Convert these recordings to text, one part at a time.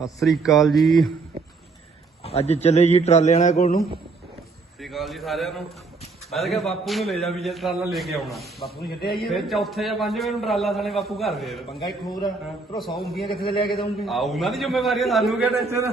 ਸਤਿ ਸ੍ਰੀ ਅਕਾਲ ਜੀ। ਅੱਜ ਚੱਲੇ ਜੀ ਟਰਾਲੇ ਵਾਲਿਆਂ ਕੋਲ ਨੂੰ। ਸਤਿ ਗੱਲ ਜੀ ਸਾਰਿਆਂ ਨੂੰ। ਮੈਂ ਤਾਂ ਕਿਹਾ ਬਾਪੂ ਨੂੰ ਲੈ ਜਾ ਵੀ ਜੇ ਟਰਾਲਾ ਲੈ ਕੇ ਆਉਣਾ। ਬਾਪੂ ਨੂੰ ਛੱਡਿਆ ਜੀ ਫਿਰ ਚੌਥੇ ਜਾਂ ਪੰਜਵੇਂ ਨੂੰ ਟਰਾਲਾ ਸਾਲੇ ਬਾਪੂ ਘਰ ਫੇਰ ਪੰਗਾ ਇੱਕ ਹੋਰ ਆ। ਪਰ 100 ਉਂਗੀਆਂ ਕਿੱਥੇ ਲੈ ਕੇ ਦਊਂਗੇ? ਆ ਉਹਨਾਂ ਦੀ ਜ਼ਿੰਮੇਵਾਰੀ ਆ ਸਾਨੂੰ ਕਿਹੜਾ ਟੈਨਸ਼ਨ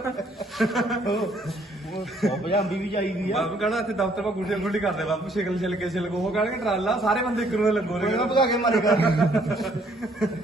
ਉਹ ਪੰਜਾਬੀ ਵੀ ਚਾਹੀਦੀ ਆ। ਬਾਪੂ ਕਹਿੰਦਾ ਇੱਥੇ ਦਫ਼ਤਰ ਪਾ ਗੁੱਡੇ ਗੁੱਡੀ ਕਰਦੇ ਬਾਪੂ ਸ਼ਿਕਲ ਛਿਲ ਕੇ ਛਿਲ ਉਹ ਕਹਿਣਗੇ ਟਰਾਲਾ ਸਾਰੇ ਬੰਦੇ ਇੱਕ ਨੂੰ ਲੱਗੋ ਨੇ ਉਹਨਾਂ ਭਗਾ ਕੇ ਹੁਣ ਉਹ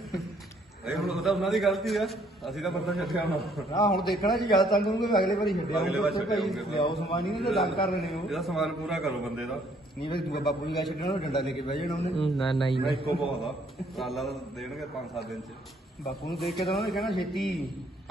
ਤਾਂ ਉਹਨਾਂ ਦੀ ਗਲਤੀ ਆ। ਅਸੀਂ ਤਾਂ ਬੰਦਾ ਛੱਡਿਆ ਹੋਣਾ ਨਾ। ਹੁਣ ਦੇਖਣਾ ਜੀ ਜ਼ਿਆਦਾ ਤੰਗ ਕਰੂਗੇ ਅਗਲੇ ਵਾਰੀ ਛੱਡਿਆ ਅਗਲੇ ਵਾਰੀ ਛੱਡਿਆਉਂਗੇ। ਲਿਆਓ ਸਮਾਨ ਨਹੀਂ ਤੇ ਤੰਗ ਕਰ ਲੈਣੇ ਉਹ। ਇਹਦਾ ਸਮਾਨ ਪੂਰਾ ਕਰੋ ਬੰਦੇ ਦਾ। ਨਹੀਂ ਵੇ ਦੂਆ ਬਾਪੂ ਜੀ ਗਾ ਛੱਡਣਾ ਉਹ ਡੰਡਾ ਲੈ ਕੇ ਬਹਿ ਜਾਣਾ ਉਹਨੇ। ਨਾ ਨਹੀਂ ਮੈਂ ਇੱਕੋ ਬਹੁਤ ਆ। ਤਾਂ ਦੇਣਗੇ 5-7 ਦਿਨ ਚ। ਬਾਪੂ ਨੂੰ ਦੇਖ ਕੇ ਤਾਂ ਉਹਨੇ ਕਹਿਣਾ ਛੇਤੀ।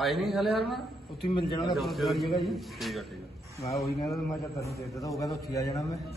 ਆਏ ਨਹੀਂ ਹਲੇ ਹਰ ਉੱਥੇ ਹੀ ਮਿਲ ਜਾਣਾ ਆਪਣਾ ਸਾਰੀ ਜਗ੍ਹਾ ਜੀ। ਠੀਕ ਆ ਠੀਕ ਮੈਂ ਉਹੀ ਕਹਿੰਦਾ ਮੈਂ ਚੱਲ ਤੈਨੂੰ ਦੇ ਦਿੱਤਾ ਉਹ ਕਹਿੰਦਾ ਉੱਥੇ ਆ ਜਾਣਾ ਮੈਂ। ਆ।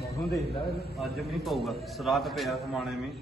ਮੌਸਮ ਦੇਖ ਲੈ ਅੱਜ ਮੀਂਹ ਪਊਗਾ। ਸਰਾਤ ਪਿਆ ਸਮਾਣੇ ਮੀਂਹ।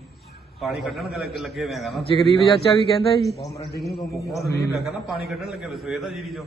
ਪਾਣੀ ਕੱਢਣ ਲੱਗੇ ਲੱਗੇ ਹੋਏ ਆ ਕਹਿੰਦਾ। ਜਗਦੀਪ ਚਾਚਾ ਵੀ ਕਹਿੰਦਾ ਜੀ। ਬਹੁਤ ਮਰੰਡੀ ਨਹੀਂ ਕਹੂੰਗੀ ਬਹੁਤ ਮੀਂਹ ਪਿਆ ਕਹਿੰਦਾ ਪਾਣੀ ਕੱਢਣ ਲੱਗੇ ਵੇ ਸਵੇਰ ਦਾ ਜੀਰੀ ਚੋਂ।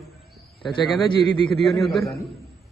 ਚਾਚਾ ਕਹਿੰਦਾ ਜੀਰੀ ਦਿਖਦੀ ਹੋਣੀ ਉਧਰ।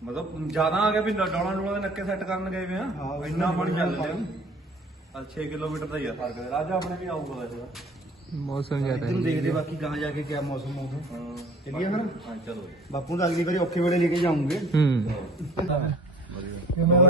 ਮਤਲਬ ਜ਼ਿਆਦਾ ਆ ਗਿਆ ਵੀ ਡੌਲਾਂ ਡੋਲਾਂ ਦੇ ਨੱਕੇ ਸੈੱਟ ਕਰਨ ਗਏ ਵੇ ਆ। ਇੰਨਾ ਪਾਣੀ ਚੱਲ ਰਿਹਾ। 6 ਕਿਲੋਮੀਟਰ ਦਾ ਹੀ ਆ ਫ਼ਰਕ ਦੇ ਅੱਜ ਆਪਣੇ ਵੀ ਆਊਗਾ ਵੈਸੇ ਮੌਸਮ ਜ਼ਿਆਦਾ ਹੈ। ਦੇਖਦੇ ਬਾਕੀ ਗਾਂ ਜਾ ਕੇ ਕਿਆ ਮੌਸਮ ਹੋਊਗਾ ਹਾਂ। ਚੱਲੀਏ ਫਿਰ ਹਾਂ ਚਲੋ। ਬਾਪੂ ਦਾ ਅਗਲੀ ਵਾਰੀ ਔਖੇ ਵੇਲੇ ਲੈ ਕੇ ਜਾਉਂਗੇ ਹੂੰ।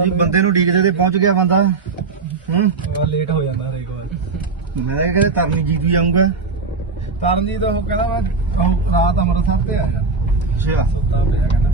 ਜੀ ਬੰਦੇ ਨੂੰ ਡੀਕਦੇ ਤੇ ਪਹੁੰਚ ਗਿਆ ਬੰਦਾ। ਹੂੰ? ਲੇਟ ਹੋ ਜਾਂਦਾ ਹਰੇਕ ਵਾਰ। ਮੈਂ ਕਿਹਾ ਕਹਿੰਦੇ ਤਰਨੀ ਜੀ ਵੀ ਜਾਊਂਗਾ ਤਰਨਜੀਤ ਉਹ ਕਹਿੰਦਾ ਮੈਂ ਉਹ ਰਾਤ ਅੰਮ੍ਰਿਤਸਰ ਤੇ ਆਇਆ। ਅੱਛਾ। ਸੁੱਤਾ ਪਿਆ ਕਹਿੰਦਾ।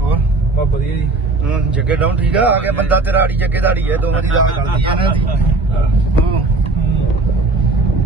ਹੋਰ? ਬਾ ਵਧੀਆ ਜੀ। ਹਾਂ ਜੱਗੇ ਡਾਊਨ ਠੀਕ ਆ? ਆ ਗਿਆ ਬੰਦਾ ਤੇਰਾ ਆੜੀ ਜੱਗੇ ਦਾੜੀ ਹੈ ਦੋਵਾਂ ਦੀ ਰਾਹ ਚੱਲਦੀ ਹੈ ਇਹਨਾਂ ਦੀ ਹਾਂ।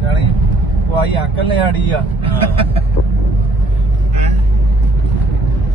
ਜਾਣੀ ਉਹ ਆਈ ਅੰਕਲ ਨੇ ਆੜੀ ਆ।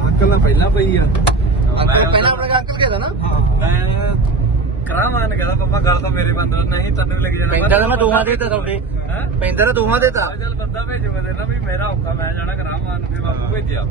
ਅੰਕਲ ਨਾਲ ਪਹਿਲਾਂ ਪਈ ਆ। ਅੰਕਲ ਪਹਿਲਾਂ ਆਪਣੇ ਅੰਕਲ ਕਹਿੰਦਾ ਨਾ। ਹਾਂ। ਮੈਂ ਕਰਾਵਾਂ ਨੇ ਕਹਿੰਦਾ ਪਾਪਾ ਗੱਲ ਤਾਂ ਮੇਰੇ ਬੰਦਰ ਨਹੀਂ ਤੈਨੂੰ ਵੀ ਲੈ ਕੇ ਜਾਣਾ ਪੈਂਦਾ ਤਾਂ ਮੈਂ ਦੋਵਾਂ ਦੇ ਤਾਂ ਤੁਹਾਡੇ। ਹੈ? ਪੈਂਦਾ ਤਾਂ ਦੋਵਾਂ ਦੇ ਤਾਂ। ਚੱਲ ਬੰਦਾ ਭੇਜੂਗਾ ਤੇ ਨਾ ਵੀ ਮੇਰਾ ਔਖਾ ਮੈਂ ਜਾਣਾ ਕਰਾਵਾਂ ਤੇ ਬਾਪੂ ਭੇਜਿਆ।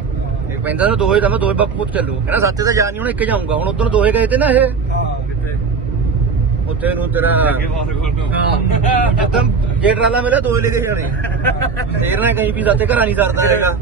ਇਹ ਪੈਂਦਾ ਤਾਂ ਦੋਏ ਤਾਂ ਮੈਂ ਦੋਏ ਬਾਪੂ ਪੁੱਤ ਚੱਲੋ। ਕਹਿੰਦਾ ਸੱਤੇ ਤਾਂ ਜਾ ਨਹੀਂ ਹੁਣ ਇੱਕ ਜਾਊਂਗਾ। ਹੁਣ ਉਧਰ ਦੋਏ ਗਏ ਤੇ ਨਾ ਇਹ? ਕਿੱਥੇ? ਉੱਥੇ ਨੂੰ ਤੇਰਾ ਅੱਗੇ ਬਾਸ ਕੋਲ ਨੂੰ। ਹਾਂ। ਜਦੋਂ ਜੇ ਟਰਾਲਾ ਮਿਲਿਆ ਦੋਏ ਲੈ ਕੇ ਜਾਣੇ। ਫੇਰ ਨਾ ਕਹੀਂ ਵੀ ਸਾਤੇ ਘਰਾਂ ਨਹੀਂ ਸਰਦਾ ਹੈਗਾ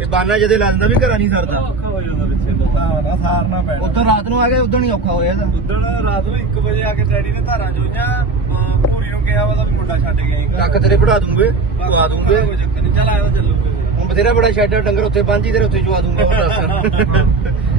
ਇਹ ਬਾਨਾ ਜਦੇ ਲਾ ਦਿੰਦਾ ਵੀ ਘਰਾਂ ਨਹੀਂ ਸਰਦਾ। ਔਖਾ ਹੋ ਜਾਂਦਾ ਪਿੱਛੇ ਤੋਂ ਹਾਂ ਨਾ ਸਾਰਨਾ ਪੈਣਾ। ਉੱਧਰ ਰਾਤ ਨੂੰ ਆ ਗਿਆ ਉਦੋਂ ਨਹੀਂ ਔਖਾ ਹੋਇਆ ਇਹਦਾ। ਉਦੋਂ ਰਾਤ ਨੂੰ 1 ਵਜੇ ਆ ਕੇ ਡੈਡੀ ਨੇ ਧਾਰਾਂ ਜੋਈਆਂ ਅਹ ਭੂਰੀ ਨੂੰ ਕਿਹਾ ਵਾ ਤਾਂ ਵੀ ਮੁੰਡਾ ਛੱਡ ਗਿਆ ਸੀ ਟੱਕ ਤੇਰੇ ਪੜਾ ਦੂੰਗੇ ਪਵਾ ਦੂੰਗੇ ਕੋਈ ਚੱਕਰ ਨਹੀਂ ਚੱਲ ਆਇਆ ਤਾਂ ਚੱਲੂਗੇ। ਹੁਣ ਬਥੇਰਾ ਬੜਾ ਸ਼ੈਡ ਡੰਗਰ ਉੱਥੇ ਬਾਂਝੀ ਤੇਰੇ ਉੱਥੇ ਚਵਾ ਦੂੰਗਾ ਹੁਣ ਦੱਸ।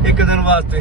ਇੱਕ ਦਿਨ ਵਾਸਤੇ।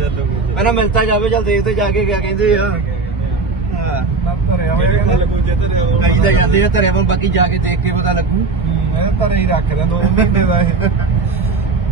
ਪਹਿਲਾਂ ਮਿਲਤਾ ਜਾਵੇ ਚੱਲ ਦੇਖਦੇ ਜਾ ਕੇ ਕਿਆ ਕਹਿੰਦੇ ਆ। ਹਾਂ। ਨਾ ਧਰਿਆ ਹੋਇਆ ਮੇਰੇ ਕਹਿੰਦਾ। ਨਾਲ ਕੋਈ ਤਾਂ ਜਾਂਦੇ ਆ ਧਰੇ ਪਰ ਬਾਕੀ ਜਾ ਕੇ ਦੇਖ ਕੇ ਪਤਾ ਲੱਗੂ। ਹੂੰ, ਇਹ ਧਰੇ ਹੀ ਰੱਖਦਾ ਦੋ ਮਹੀਨੇ ਦਾ ਇਹ।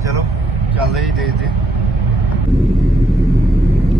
ਚਲੋ ਚੱਲਦੇ ਜੀ। ਦੇਖਦੇ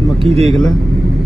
ਮੱਕੀ ਦੇਖ ਲੈ।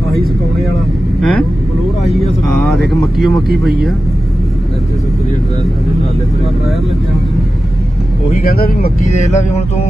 ਆਹੀ ਸੁਕਾਉਣੇ ਵਾਲਾ। ਹੈ? ਬਲੂਰ ਆਈ ਆ ਹਾਂ ਦੇਖ ਮੱਕੀ ਓ ਮੱਕੀ ਪਈ ਆ। ਇੱਥੇ ਸੁਪਰੀ ਡਰੈਸ ਸਾਡੇ ਨਾਲੇ ਟਾਇਰ ਲੱਗਿਆ ਹੁੰਦਾ ਉਹੀ ਕਹਿੰਦਾ ਵੀ ਮੱਕੀ ਦੇਖ ਲੈ ਵੀ ਹੁਣ ਤੂੰ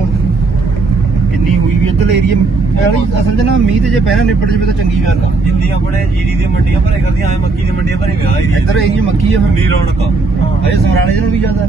ਕਿੰਨੀ ਹੋਈ ਵੀ ਇੱਧਰ ਏਰੀਆ ਵਾਲੀ ਅਸਲ 'ਚ ਨਾ ਮੀਂਹ ਤੇ ਜੇ ਪਹਿਣਾ ਨਿਪਟ ਜਵੇ ਤਾਂ ਚੰਗੀ ਗੱਲ ਆ। ਜਿੰਨੀ ਆਪਣੇ ਜੀਰੀ ਦੀਆਂ ਮੰਡੀਆਂ ਭਰੇ ਕਰਦੀਆਂ ਐ ਮੱਕੀ ਦੀਆਂ ਮੰਡੀਆਂ ਭਰੇ ਵਿਆਹ ਹੀ ਇੱਧਰ ਏਰੀਆ ਮੱਕੀ ਆ ਫਿਰ। ਨਹੀਂ ਰੌਣਕ। ਹਾਂ। ਅਜੇ ਸਮਰਾਲੇ ਨੂੰ ਵੀ ਜ਼ਿਆਦਾ।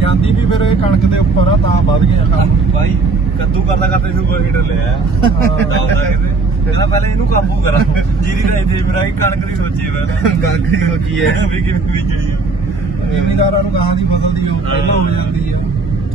ਜਾਂਦੀ ਵੀ ਫਿਰ ਇਹ ਕਣਕ ਦੇ ਉੱਪਰ ਆ ਤਾਂ ਵੱਧ ਗਿਆ ਕੰਮ ਭਾਈ ਕੱਦੂ ਕਰਦਾ ਕਰਦਾ ਸੁਪਰ ਹੀਟਰ ਲਿਆ। ਹਾਂ। ਦੱਸਦਾ ਕਿਤੇ। ਕਹਿੰਦਾ ਪਹਿਲੇ ਇਹਨੂੰ ਕਾਬੂ ਕਰਾਂ। ਜੀਰੀ ਦਾ ਇੱਥੇ ਮੇਰਾ ਕਿ ਕਣਕ ਦੀ ਸੋਚੀ ਮੈਂ ਬਾਕੀ ਹੋ ਕੀ ਹੈ ਵੀ ਕਿਵੇਂ ਬੀਜਣੀ ਆ। ਜ਼ਿਮੀਦਾਰਾਂ ਨੂੰ ਗਾਹਾਂ ਦੀ ਫਸਲ ਦੀ ਉਹ ਪਹਿਲਾਂ ਹੋ ਜਾਂਦੀ ਆ।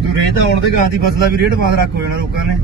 ਤੂੰ ਰੇਹ ਤਾਂ ਆਉਣ ਤੇ ਗਾਂ ਦੀ ਫਸਲਾ ਵੀ ਰੇਟ ਬਾਦ ਰੱਖ ਹੋ ਜਾਣਾ ਲੋਕਾਂ ਨੇ।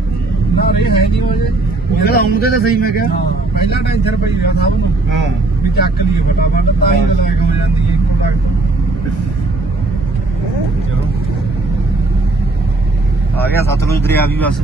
ਨਾ ਰੇ ਹੈ ਨਹੀਂ ਹੋਜੇ। ਉਹ ਕਹਿੰਦਾ ਆਉਣ ਤੇ ਸਹੀ ਮੈਂ ਕਿਹਾ। ਹਾਂ ਪਹਿਲਾਂ ਟੈਨਸ਼ਨ ਪਈ ਆ ਸਭ ਨੂੰ। ਹਾਂ। ਵੀ ਚੱਕ ਲਈਏ ਫਟਾਫਟ ਤਾਂ ਹੀ ਲਾਇਕ ਹੋ ਜਾਂਦੀ ਹੈ ਇੱਕੋ ਲੱਗ ਚਲੋ ਆ ਗਿਆ ਸਤਲੁਜ ਦਰਿਆ ਵੀ ਬਸ।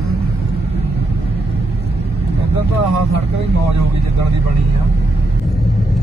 ਇੱਧਰ ਤਾਂ ਆਹ ਸੜਕ ਵੀ ਮੌਜ ਹੋ ਗਈ ਜਿੱਦਣ ਦੀ ਬਣੀ ਆ।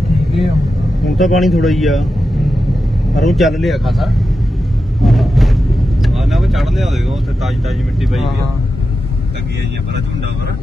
ਠੀਕ ਹੈ ਹੁਣ ਤਾਂ ਪਾਣੀ ਥੋੜਾ ਹੀ ਆ। ਪਰ ਉਹ ਚੱਲ ਲਿਆ ਖਾਸਾ। ਆ ਨਾ ਉਹ ਚੜ ਲਿਆ ਦੇਖੋ ਉੱਥੇ ਤਾਜੀ ਤਾਜੀ ਮਿੱਟੀ ਪਈ ਵੀ ਆ। ਲੱਗੀਆਂ ਜੀਆਂ ਪਰ ਝੁੰਡਾ ਪਰ।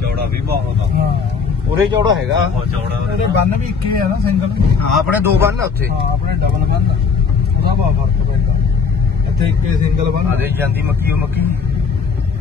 ਚੌੜਾ ਵੀ ਬਹੁਤ ਆ। ਹਾਂ। ਉਰੇ ਚੌੜਾ ਹੈਗਾ। ਬਹੁਤ ਚੌੜਾ ਇਹਦੇ ਬੰਨ ਵੀ ਇੱਕੇ ਆ ਨਾ ਸਿੰਗਲ ਹਾਂ ਆਪਣੇ ਦੋ ਬੰਨ ਆ ਉੱਥੇ। ਹਾਂ ਆਪਣੇ ਡਬਲ ਬੰਨ ਉਹਦਾ ਬਹੁਤ ਫ਼ਰਕ ਪੈਂਦਾ। ਇੱਥੇ ਇੱਕੇ ਸਿੰਗਲ ਬੰਨ ਆਦੇ ਜਾਂਦੀ ਮੱਕੀ ਉਹ ਮੱਕੀ।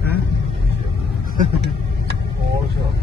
ਹੈ? ਹੋਰ ਸ਼ੋ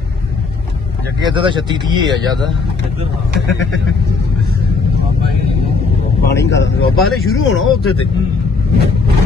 ਜੱਗੇ ਇੱਧਰ ਤਾਂ 36 30 ਆ ਜ਼ਿਆਦਾ। ਇੱਧਰ ਪਾਣੀ ਕਰ ਬਾਬਾ ਹਲੇ ਸ਼ੁਰੂ ਹੋਣਾ ਉੱਥੇ ਤੇ।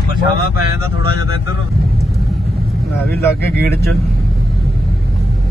ਪਰਛਾਵਾਂ ਪੈ ਜਾਂਦਾ ਥੋੜਾ ਜਿਹਾ ਤਾਂ ਇੱਧਰ ਮੈਂ ਵੀ ਲੱਗ ਕੇ ਗੇਟ 'ਚ।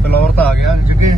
ਫਲੋਰ ਤਾਂ ਆ ਗਿਆ ਜੱਗੇ।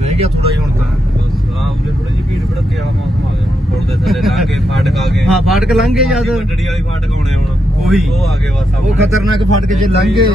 ਰਹਿ ਗਿਆ ਥੋੜਾ ਜਿਹਾ ਹੁਣ ਤਾਂ। ਬਸ ਆ ਉਹਦੇ ਥੋੜੀ ਜਿਹੀ ਭੀੜ ਭੜੱਕੇ ਵਾਲਾ ਮੌਸਮ ਆ ਗਿਆ ਹੁਣ। ਪੁਲ ਦੇ ਥੱਲੇ ਲਾ ਕੇ ਫਾਟਕ ਆ ਗਏ। ਹਾਂ ਫਾਟਕ ਲੰਘ ਗਏ ਜਦ। ਗੱਡੜੀ ਵਾਲੀ ਫਾਟਕ ਆਉਣੇ ਹੁਣ। ਉਹੀ। ਉਹ ਆ ਗਏ ਬਸ ਉਹ ਖਤਰਨਾਕ ਫਾਟਕ 'ਚ ਲੰਘ ਗਏ।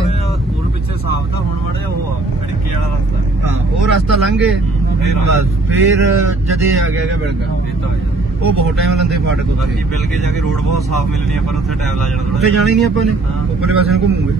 ਪਿੱਛੇ ਸਾਫ਼ ਤਾਂ ਹੁਣ ਮੜਿਆ ਉਹ ਆ ਖੜਕੀ ਵਾਲਾ ਰਸਤਾ। ਹਾਂ ਉਹ ਰਸਤਾ ਲੰਘ ਗਏ। ਫੇਰ ਆ ਬਸ ਫੇਰ ਜਦੇ ਆ ਗਿਆ ਕਿ ਬਿਲਕਾ ਇਹ ਤਾਂ ਆ ਜਾਂਦਾ ਉਹ ਬਹੁਤ ਟਾਈਮ ਲੈਂਦੇ ਫਾਟਕ ਬਾਕੀ ਉੱਥੇ ਮਿਲ ਕੇ ਜਾ ਕੇ ਰੋਡ ਬਹੁਤ ਸਾਫ਼ ਮਿਲਣੀ ਆ ਪਰ ਉੱਥੇ ਟਾਈਮ ਲੱਗ ਜਾਣਾ ਉੱਥੇ ਥੋੜਾ ਜਾਣਾ ਹੀ ਨਹੀਂ ਆਪਾਂ ਨੇ। ਹਾਂ। ਉੱਪਰਲੇ ਪਾਸੇ ਨੂੰ ਘੁੰਮੂਗੇ।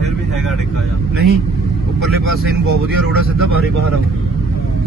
ਫਿਰ ਵੀ ਹੈਗਾ ਡਿੱਕਾ ਜਾ ਨਹੀਂ ਉੱਪਰਲੇ ਪਾਸੇ ਨੂੰ ਬਹੁਤ ਵਧੀਆ ਰੋਡ ਆ ਸਿੱਧਾ ਬਾਹਰੇ ਬਾਹਰ ਆਉ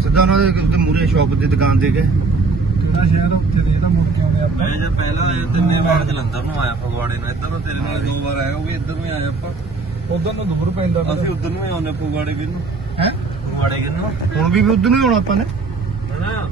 ਸਿੱਧਾ ਉਹਨਾਂ ਦੇ ਉੱਤੇ ਮੂਰੇ ਸ਼ਾਪ ਦੀ ਦੁਕਾਨ ਤੇ ਗਏ ਕਿਹੜਾ ਸ਼ਹਿਰ ਆ? ਉੱਥੇ ਦੇ ਇਹਦਾ ਮੁੜ ਕੇ ਆਉਂਦੇ ਆਪਾਂ। ਮੈਂ ਜਦ ਪਹਿਲਾਂ ਆਇਆ ਤਿੰਨੇ ਵਾਰ ਜਲੰਧਰ ਨੂੰ ਆਇਆ ਫਗਵਾੜੇ ਨੂੰ। ਇੱਧਰ ਨੂੰ ਤੇਰੇ ਨਾਲ ਦੋ ਵਾਰ ਆਇਆ ਉਹ ਵੀ ਇੱਧਰ ਨੂੰ ਹੀ ਆਇਆ ਆਪਾਂ। ਉਧਰ ਨੂੰ ਦੂਰ ਪੈਂਦਾ ਫਿਰ। ਅਸੀਂ ਉੱਧਰ ਨੂੰ ਹੀ ਆਉਂਦੇ ਫਗਵਾੜੇ ਕਿੰਨੂ ਹੈ? ਫਗਵਾੜੇ ਕਿੰਨੂ ਹੁਣ ਵੀ ਉਧਰ ਨੂੰ ਹੀ ਆਉਣਾ ਆਪਾਂ ਨੇ? ਹਨਾ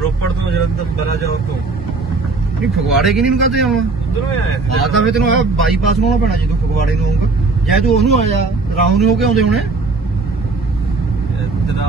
ਰੋਪੜ ਤੋਂ ਜਲੰਧਰ ਬਲਾਚੌਰ ਤੋਂ। ਨਹੀਂ ਫਗਵਾੜੇ ਕਿ ਨਹੀਂ ਕਾਤੇ ਆਉਣਾ ਉੱਧਰ ਨੂੰ ਹੀ ਆਏ ਸੀ ਆ ਤਾਂ ਫੇ ਤੈਨੂੰ ਆ ਬਾਈਪਾਸ ਨੂੰ ਆਉਣਾ ਪੈਣਾ ਜੇ ਤੂੰ ਫਗਵਾੜੇ ਨੂੰ ਆਉਂਗਾ ਜਾਂ ਤੂੰ ਉਹਨੂੰ ਆਇਆ ਰਾਹੋਂ ਨੂੰ ਹੋ ਕੇ ਆਉਂਦੇ ਹੋਣੇ? ਤੇਰਾ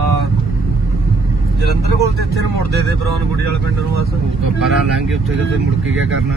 ਜਲੰਧਰ ਕੋਲ ਤੇ ਇੱਥੇ ਨੂੰ ਮੁੜਦੇ ਤੇ ਬਰੌਨ ਗੁੜੀ ਵਾਲੇ ਪਿੰਡ ਨੂੰ ਬਸ। ਉਹ ਤਾਂ ਪਰਾਂ ਲੰਘ ਕੇ ਉੱਥੇ ਤੇ ਮੁੜ ਕੇ ਕੀ ਕਰਨਾ?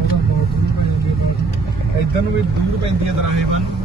ਉਹਦਾ ਪੈ ਜਾਂਦੀ ਇੱਧਰ ਨੂੰ ਵੀ ਦੂਰ ਪੈਂਦੀ ਹੈ ਦਰਾਹੇ ਵੱਲ। ਨੂੰ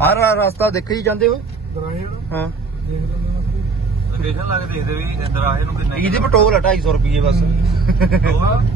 ਆਹ ਰਸਤਾ ਦੇਖੇ ਹੀ ਜਾਂਦੇ ਹੋ? ਦਰਾਹੇ ਵਾਲਾ। ਹਾਂ। ਦੇਖ ਫਿਰ। ਲੋਕੇਸ਼ਨ ਲਾ ਕੇ ਦੇਖਦੇ ਵੀ ਆਏ ਨੂੰ ਕਿੰਨੇ ਇਹਦੇ ਪਰ ਟੋਲ ਆ 250 ਰੁਪਏ ਬਸ।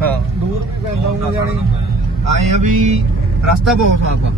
ਹਾਂ। ਦੂਰ ਵੀ ਪੈਂਦਾ ਉਹ ਜਾਣੀ। ਆਏ ਆ ਵੀ ਰਸਤਾ ਬਹੁਤ ਸਾਫ਼ ਆ।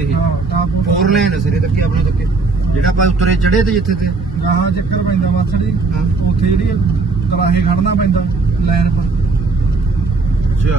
ਇਹ ਹਾਂ ਫੋਰ ਲੇਨ ਸਿਰੇ ਤੱਕ ਆਪਣੇ ਤੱਕ ਜਿਹੜਾ ਆਪਾਂ ਉੱਤਰੇ ਚੜੇ ਤੇ ਜਿੱਥੇ ਤੇ। ਗਾਹਾਂ ਚੱਕਰ ਪੈਂਦਾ ਮਾਸੜੀ ਉੱਥੇ ਜਿਹੜੀ ਦਰਾਹੇ ਖੜਨਾ ਪੈਂਦਾ ਲਾਈਨ ਪਰ। ਅੱਛਾ।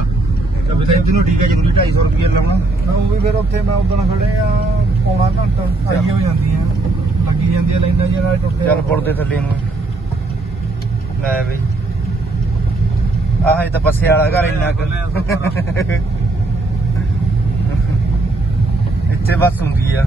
ਉੱਥੇ ਇਧਰੋਂ ਠੀਕ ਹੈ ਜ਼ਰੂਰੀ 250 ਰੁਪਏ ਲਾਉਣਾ। ਤਾਂ ਉਹ ਵੀ ਫਿਰ ਉੱਥੇ ਮੈਂ ਉਦੋਂ ਖੜੇ ਆ ਪੌਣਾ ਘੰਟਾ ਆਈ ਹੋ ਜਾਂਦੀਆਂ ਲੱਗੀ ਜਾਂਦੀਆਂ ਲਾਈਨਾਂ ਜਿਹਾ ਨਾਲ ਟੁੱਟਿਆ। ਚੱਲ ਪੁਲ ਦੇ ਥੱਲੇ ਨੂੰ। ਲੈ ਬਈ। ਆਹ ਇਹ ਤਾਂ ਪੱਸੇ ਵਾਲਾ ਘਰ ਇੰਨਾ ਕੁ। ਇੱਥੇ ਬੱਸ ਹੁੰਦੀ ਆ।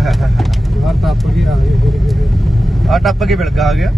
ਹਰ ਟੱਪ ਕੇ ਆ ਗਏ ਫਿਰ ਫਿਰ। ਆ ਟੱਪ ਕੇ ਬਿਲਗਾ ਆ ਗਿਆ।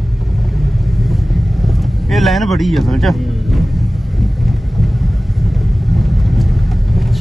ਇਹ ਲਾਈਨ ਬੜੀ ਆ ਅਸਲ ਚ।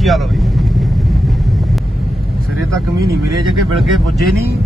ਚਲੋ ਬਈ। ਸਿਰੇ ਤੱਕ ਮੀਂਹ ਨਹੀਂ ਮਿਲੇ ਜੇ ਕਿ ਬਿਲਗੇ ਪੁੱਜੇ ਨਹੀਂ।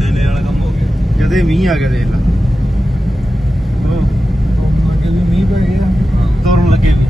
ਦੇਨੇ ਵਾਲਾ ਕੰਮ ਹੋ ਗਿਆ। ਜਦੇ ਮੀਂਹ ਆ ਗਿਆ ਦੇਖ ਲਾ। ਉਹ ਤੋਂ ਅੱਗੇ ਵੀ ਮੀਂਹ ਪੈ ਗਿਆ ਤੁਰਨ ਲੱਗੇ। ਵੀ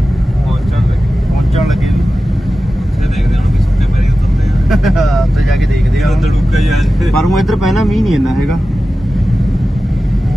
ਪਹੁੰਚਣ ਲੱਗੇ। ਪਹੁੰਚਣ ਲੱਗੇ ਵੀ ਉੱਥੇ ਦੇਖਦੇ ਹਾਂ ਵੀ ਸੁੱਕੇ ਪੈਰੀ ਉਤਰਦੇ ਆ ਉੱਥੇ ਜਾ ਕੇ ਦੇਖਦੇ ਆ। ਦੜੂਕਾ ਹੀ ਆ ਜੇ ਪਰ ਉਹ ਇੱਧਰ ਪਹਿਲਾਂ ਮੀਂਹ ਨਹੀਂ ਇੰਨਾ ਹੈਗਾ।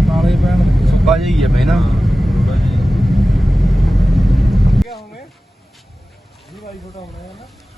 ਨਾਲੇ ਪੈਣ ਸੁੱਕਾ ਜਿਹਾ ਹੀ ਪਹਿਲਾਂ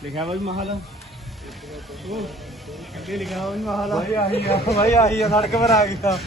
ਲਿਖਿਆ ਵੀ ਮਹਾਲ। ਅੱਗੇ ਲਿਖਿਆ ਆਹੀ ਆ ਭਾਈ ਆਹੀ ਆ ਸੜਕ ਪਰ ਆ ਗਿਆ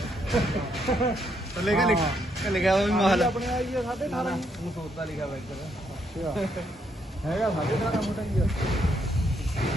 ਥੱਲੇ ਕਿ ਲਿਖ- ਲਿਖਿਆ ਵੀ ਮਹਾਲ? ਆਪਣੇ ਆਈ ਆ 18.5 ਨੂੰ ਸੋਤਾ ਲਿਖਿਆ ਵਾ ਇੱਧਰ। ਹੈਗਾ 18.5 ਫੁੱਟ ਹੀ ਆ।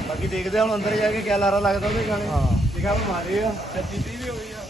ਬਾਕੀ ਦੇਖਦੇ ਆ ਹੁਣ ਅੰਦਰ ਜਾ ਕੇ ਕਿਆ ਲਾਰਾ ਲੱਗਦਾ ਉਹਦੇ ਗਾਣੇ। ਹਾਂ। ਲਿਖਿਆ ਵਾ ਮਾਰੇ ਆ। 36 30 ਵੀ ਹੋ ਗਈ ਆ।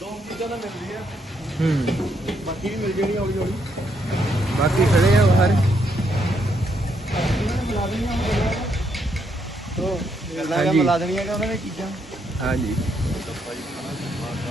ਦੋ ਚੀਜ਼ਾਂ ਤਾਂ ਮਿਲਦੀ ਆ ਹੂੰ। ਬਾਕੀ ਵੀ ਮਿਲ ਜਾਣੀ ਹੌਲੀ ਹੌਲੀ। ਬਾਕੀ ਖੜੇ ਆ ਬਾਹਰ ਗੱਲਾਂ। ਹਾਂਜੀ। ਮਿਲਾ ਦੇਣੀਆਂ ਕਿ ਉਹਨਾਂ ਨੇ ਚੀਜ਼ਾਂ। ਹਾਂਜੀ।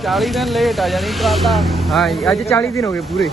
40 ਦਿਨ ਲੇਟ ਆ ਜਾਣੀ ਟਰਾਲਾ ਹਾਂ ਜੀ, ਅੱਜ 40 ਦਿਨ ਹੋ ਗਏ ਪੂਰੇ।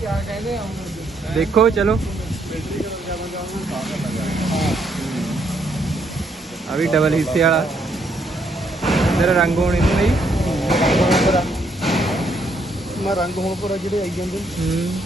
ਕਿਆ ਕਹਿੰਦੇ ਆ ਦੇਖੋ ਚਲੋ। ਆ ਵੀ ਡਬਲ ਹਿੱਸੇ ਵਾਲਾ। ਤੇਰਾ ਰੰਗ ਹੋਣੀ ਨੂੰ ਨਹੀਂ। ਮੈਂ ਰੰਗ ਹੁਣ ਪੂਰਾ ਜਿਹੜੇ ਆਈ ਜਾਂਦੇ ਹੂੰ।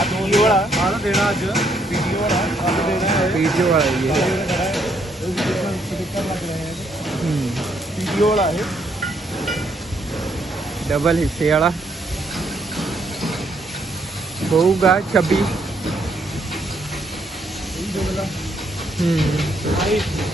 ਆ ਦੋ ਵਾਲਾ। ਆਹ ਤਾਂ ਦੇਣਾ ਅੱਜ। ਵੀਡੀਓ ਵਾਲਾ। ਅੱਜ ਦੇਣਾ ਹੈ ਵੀਡੀਓ ਵਾਲਾ ਹੀ ਹੈ। ਹੂੰ ਵੀਡੀਓ ਵਾਲਾ ਇਹ। ਡਬਲ ਹਿੱਸੇ ਵਾਲਾ। ਹੋਊਗਾ 26 ਹੂੰ।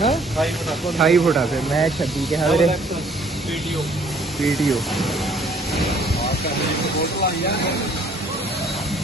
ਹਾਂ? ਸਾਈ ਫਟਾ 28 ਫੁੱਟ ਆ ਫਿਰ ਮੈਂ 26 ਕਿਹਾ ਵੀਰੇ। ਵੀਡੀਓ ਵੀਡੀਓ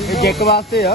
ਇਹ ਜੈਕ ਵਾਸਤੇ ਆ।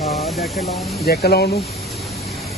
ਹਾਂ ਦੇਖ ਲਾਉਂ ਜੈਕ ਲਾਉਣ ਨੂੰ।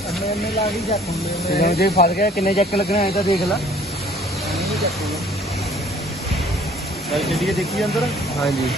ਅੰਨੇ ਅੰਨੇ ਲਾ ਕੇ ਜੱਕ ਹੁੰਦੇ ਨੇ। ਜੇ ਫਸ ਗਿਆ। ਕਿੰਨੇ ਜੈਕ ਲੱਗਣਾ ਹੈ ਤਾਂ ਦੇਖ ਲੈ। ਚੱਲ ਚੱਲੀਏ ਦੇਖੀ ਅੰਦਰ? ਹਾਂਜੀ।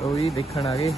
ਉਹ ਵੀ ਦੇਖਣ ਆ ਗਏ।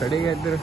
ਖੜੇ ਗਏ ਇੱਧਰ।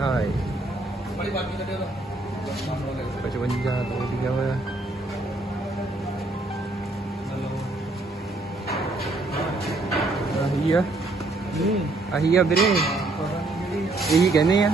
ਆਏ। 55 ਤੋਂ ਲਿਖਿਆ ਹੋਇਆ। ਆਹੀ ਆ। ਆਹੀ ਆ ਵੀਰੇ। ਇਹੀ ਕਹਿੰਦੇ ਆ।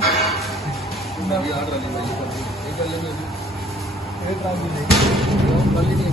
ਦੇ।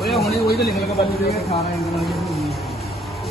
ਓਏ ਹੁਣੇ ਉਹੀ ਤਾਂ ਲਿਖ ਲਗਾ ਬਾਕੀ। ਦੇ 18 ਇੰਚ ਵਾਲੀ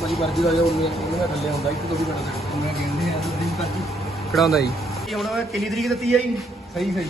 ਬੜੀ ਵਰਦੀ ਦਾ ਜੋ ਉਹਨੇ ਉਹਨੇ ਥੱਲੇ ਹੁੰਦਾ ਇੱਕ ਦੋ ਵੀ ਬਣਾ ਦੇ ਮੈਂ ਕਹਿੰਦੇ ਆ ਤੁਸੀਂ ਤੱਕ ਖੜਾਉਂਦਾ ਜੀ। ਹੁਣ ਉਹ ਕਿੰਨੀ ਤਰੀਕ ਦਿੱਤੀ ਆ ਜੀ? ਸਹੀ ਸਹੀ।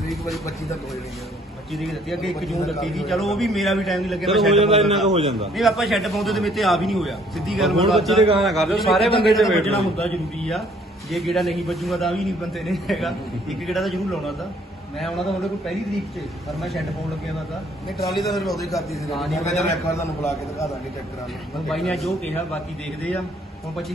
ਤਰੀਕ ਵਾਲੀ 25 ਤੱਕ ਹੋ ਜਾਣੀ 25 ਤਰੀਕ ਦਿੱਤੀ ਅੱਗੇ 1 ਜੂਨ ਲੱਗੀ ਸੀ। ਚਲੋ ਉਹ ਵੀ ਮੇਰਾ ਵੀ ਟਾਈਮ ਨਹੀਂ ਲੱਗਿਆ ਚਲੋ ਹੋ ਜਾਂਦਾ ਪਾਉਂਦਾ ਇੰਨਾ ਕੁ ਹੋ ਜਾਂਦਾ। ਨਹੀਂ ਆਪਾਂ ਸ਼ੈੱਡ ਪਾਉਂਦੇ ਤੇ ਮੇਤੇ ਆ ਵੀ ਨਹੀਂ ਹੋਇਆ। ਸਿੱਧੀ ਗੱਲ ਹੁਣ ਮੈਂ ਬੱਚੀ ਦੇ ਗਾਣਾ ਕਰ ਲਿਓ, ਸਾਰੇ ਬੰਦੇ ਤੇ ਵੇਟ। ਹੁੰਦਾ ਜ਼ਰੂਰੀ ਆ ਜੇ ਗੇੜਾ ਨਹੀਂ ਵੱਜੂਗਾ ਤਾਂ ਵੀ ਨਹੀਂ ਬੰਦੇ ਨੇ ਹੈਗਾ। ਇੱਕ ਗੇੜਾ ਤਾਂ ਜ਼ਰੂਰ ਲਾਉਣਾ ਤਾਂ ਮੈਂ ਆਉਣਾ ਤਾਂ ਉਹਦੇ ਕੋਲ ਪਹਿਲੀ ਤਰੀਕ 'ਚ ਪਰ ਮੈਂ ਸ਼ੈੱਡ ਪਾਉਣ ਲੱਗਿਆ ਵਾ ਤਾਂ ਨਹੀਂ ਟਰਾਲੀ ਤਾਂ ਫਿਰ ਮੈਂ ਉਦੋਂ ਹੀ ਕਰਤੀ ਸੀ। ਹਾਂ, ਮੈਂ ਕਹਿੰਦਾ ਇੱਕ ਵਾਰ ਤੁਹਾਨੂੰ ਬੁਲਾ ਕੇ ਦਿਖਾ ਦਾਂਗੇ ਚੈੱਕ ਕਰਾ ਹੁਣ ਬਾਈ ਨੇ ਜੋ ਕਿਹਾ ਬਾਕੀ ਦੇਖਦੇ ਆ। ਹੁਣ 25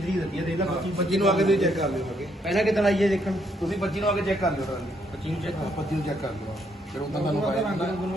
ਤਰੀਕ ਦਿੱਤੀ ਆ ਦੇਖ ਲੈ 25 25 ਨੂੰ ਆ ਕੇ ਤੁਸੀਂ ਚੈੱਕ ਕਰ ਲਿਓ ਅੱਗੇ ਪਹਿਲਾਂ ਕਿੱਦਣ ਆਈਏ ਦੇਖਣ? ਤੁਸੀਂ 25 ਨੂੰ ਆ ਕੇ ਚੈੱਕ ਕਰ ਲਿਓ ਟਰਾਲੀ। 25 ਨੂੰ ਚੈੱਕ 25 ਨੂੰ ਚੈੱਕ ਕਰ ਲਿਓ। ਫਿਰ ਉਹ ਤਾਂ ਤੁਹਾਨੂੰ ਪਾਇਆ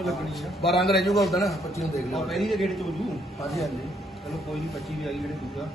ਲੱਗਣੀ ਆ। ਬਾ ਰੰਗ ਰਹਿ ਜਾਊਗਾ ਉਦੋਂ ਨਾ 25 ਨੂੰ ਦੇਖ ਲਿਓ। ਪਹਿਲੀ ਦੇ ਗੇੜ 'ਚ ਹੋ ਜੂ। ਹਾਂਜੀ ਹਾਂਜੀ। ਚਲੋ ਕੋਈ ਨਹੀਂ 25 ਵੀ ਆ ਗਈ ਜਿਹੜੇ ਦੂਗਾ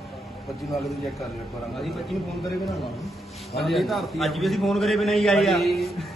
25 ਨੂੰ ਆ ਕੇ ਤੁਸੀਂ ਚੈੱਕ ਕਰ ਲਿਓ ਇੱਕ ਵਾਰ ਅਸੀਂ 25 ਨੂੰ ਫੋਨ ਕਰੇ ਬਣਾ ਹਾਂਜੀ ਅੱਜ ਵੀ ਅਸੀਂ ਫੋਨ ਕਰੇ ਬਿਨਾਂ ਹੀ ਆਏ ਆ।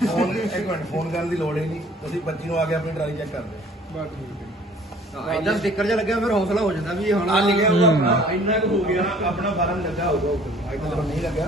ਫੋਨ ਇੱਕ ਮਿੰਟ ਫੋਨ ਕਰਨ ਦੀ ਲੋੜ ਹੀ ਨਹੀਂ। ਤੁਸੀਂ 25 ਨੂੰ ਆ ਕੇ ਆਪਣੀ ਟਰਾਲੀ ਚੈੱਕ ਕਰ ਲਿਓ ਬਸ ਠੀਕ ਹੈ। ਇਦਾਂ ਸਟicker ਜਿਹਾ ਲੱਗਿਆ ਫਿਰ ਹੌਸਲਾ ਹੋ ਜਾਂਦਾ ਵੀ ਇਹ ਹੁਣ ਆ ਲਿਖਿਆ ਹੋਊਗਾ ਆਪਣਾ। ਇੰਨਾ ਕੁ ਹੋ ਗਿਆ। ਆਪਣਾ ਫਾਰਮ ਲੱਗਾ ਹੋਊਗਾ ਉੱਪਰ। ਅੱਜ ਤੱਕ ਨਹੀਂ ਲੱਗਾ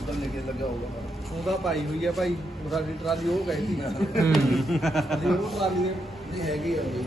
ਉੱਪਰ ਲਿਖਿਆ ਲੱਗਾ ਹੋਊਗਾ ਫਾਰਮ। ਉਹਦਾ ਪਾਈ ਹੋਈ ਆ ਭਾਈ ਸਾਡੀ ਟਰਾਲੀ ਉਹ ਗਈ ਸੀ। ਅਸੀਂ ਉਹ ਟਰਾਲੀ ਦੇ ਨਹੀਂ ਹੈਗੀ ਆ। ਬਈ।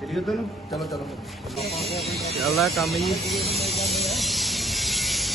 ਚਲੀ ਉਧਰ ਨੂੰ। ਚਲੋ ਚਲੋ। ਚੱਲਦਾ ਕੰਮ ਜੀ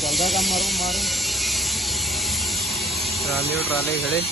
ਚੱਲਦਾ ਕੰਮ ਮਾਰੋ ਮਾਰੋ। ਟਰਾਲੇ ਟਰਾਲੇ ਖੜੇ।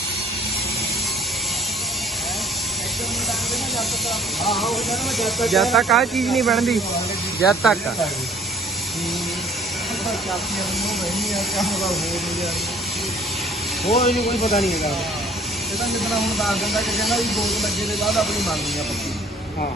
ਜਦ ਤੱਕ ਆ ਚੀਜ਼ ਨਹੀਂ ਬਣਦੀ ਜਦ ਤੱਕ। ਹੋਰ ਇਹਨੂੰ ਕੋਈ ਪਤਾ ਨਹੀਂ ਹੈਗਾ। ਇਹ ਤਾਂ ਜਿੱਦਾਂ ਹੁਣ ਦੱਸ ਦਿੰਦਾ ਕਿ ਕਹਿੰਦਾ ਵੀ ਬੋਲ ਲੱਗੇ ਦੇ ਬਾਅਦ ਆਪਣੀ ਮੰਨਨੀ ਆ ਪੱਕੀ। ਹਾਂ।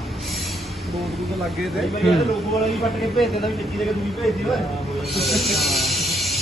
ਬੋਲ ਬੂਲ ਲੱਗੇ ਤੇ। ਲੋਗੋ ਵਾਲਾ ਵੀ ਪੱਟ ਕੇ ਭੇਜ ਦਿੰਦਾ ਵੀ ਨਿੱਕੀ ਦੇ ਕੇ ਦੂਜੀ ਭੇਜ ਦਿਓ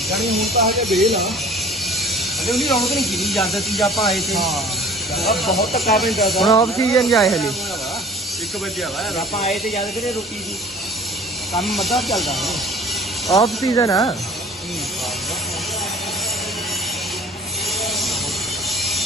ਜਾਨੀ ਹੁਣ ਤਾਂ ਹਜੇ ਬੇਲ ਆ। ਅਰੇ ਉਹਦੀ ਰੌਣਕ ਨਹੀਂ ਕਿੰਨੀ ਜ਼ਿਆਦਾ ਸੀ ਆਪਾਂ ਆਏ ਤੇ ਹਾਂ। ਬਹੁਤ ਧੱਕਾ ਪੈਂਦਾ ਹੁਣ ਆਫ ਸੀਜ਼ਨ ਜਾਏ ਹਲੇ ਇੱਕ ਵਜੇ ਆਵਾ ਆਪਾਂ ਆਏ ਤੇ ਜ਼ਿਆਦਾ ਕਿਤੇ ਰੋਟੀ ਸੀ। ਕੰਮ ਮੱਦਾ ਚੱਲਦਾ ਹੈ ਆਫ ਸੀਜ਼ਨ ਆ।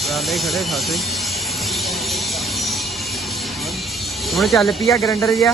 ਟਰਾਲੇ ਖੜੇ ਖਾਸੇ ਹੁਣ ਚੱਲ ਪਿਆ ਗਰੰਡਰ ਜਿਆ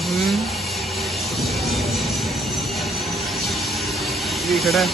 ਹੂੰ। ਵੀ ਖੜਾ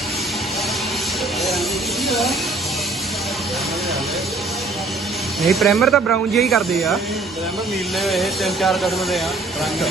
ਨਹੀਂ ਪ੍ਰਾਈਮਰ ਤਾਂ ਬਰਾਊਨ ਜਿਹਾ ਹੀ ਕਰਦੇ ਆ। ਪ੍ਰੈਮਰ ਨੀਲੇ ਇਹ ਤਿੰਨ ਚਾਰ ਕਦਮ ਦੇ ਆ। ਰੰਗ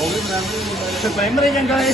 ਉਹ ਵੀ ਪ੍ਰੈਮਰ ਤੇ ਪ੍ਰਾਇਮਰੀ ਜੰਗਾ ਹੈ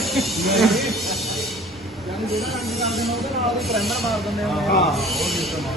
ਹਾਂ।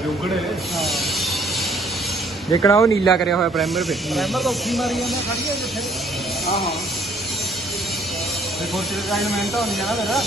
ਉਗੜੇ ਦੇਖਣਾ ਉਹ ਨੀਲਾ ਕਰਿਆ ਹੋਇਆ ਪ੍ਰਾਈਮਰ ਫਿਰ ਪ੍ਰਾਈਮਰ ਤਾਂ ਉੱਥੀ ਮਾਰੀ ਜਾਂਦਾ ਖੜੀ ਆ ਜਿੱਥੇ ਹਾਂ ਹਾਂ ਤੇ ਫੋਰਚ ਦੇ ਟਾਈਮ ਮਿੰਟ ਹੁੰਦੀ ਆ ਨਾ ਮੇਰਾ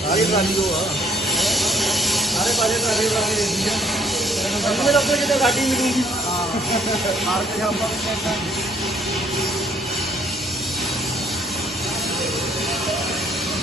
ਸਾਰੀ ਟਰਾਲੀ ਉਹ ਆ ਸਾਰੇ ਪਾਸੇ ਟਰਾਲੀ ਟਰਾਲੀ ਦੇਦੀ ਆ ਮੇਰੇ ਉੱਪਰ ਕਿਤੇ ਗਾਡੀ ਮਿਲੂਗੀ ਮਾਰ ਕੇ ਆਪਾਂ ਵੀ ਚੈੱਕ ਕਰਾਂਗੇ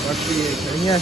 ਬਾਕੀ ਇਹ ਖੜੀਆਂ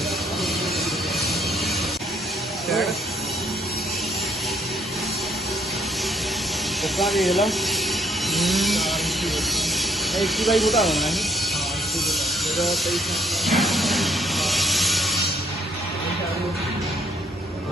ਉੱਪਰ ਦੇਖ ਲਾ। ਇਹ 21 ਬਾਈ ਬੁਟਾ ਹੋਣਾ ਹੈ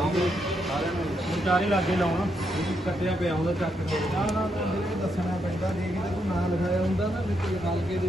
ਹੁਣ ਚਾਰੇ ਲਾਗੇ ਲਾਉਣਾ। ਇਹ ਕੱਟਿਆ ਪਿਆ ਹੁੰਦਾ ਚੱਕ ਕੇ। ਨਾ ਨਾ ਨਾ ਜਿਹੜੇ ਦੱਸਣਾ ਪੈਂਦਾ। ਜੇ ਕਿਤੇ ਕੋਈ ਨਾਂ ਲਿਖਾਇਆ ਹੁੰਦਾ ਨਾ ਵਿੱਚ ਲਿਖਾ ਕੇ ਦੇ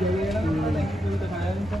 ਜਿਵੇਂ ਇਹਨਾਂ ਨੂੰ ਪਤਾ ਨਹੀਂ ਕੋਈ ਦਿਖਾਇਆ ਨਹੀਂ ਤਾਂ।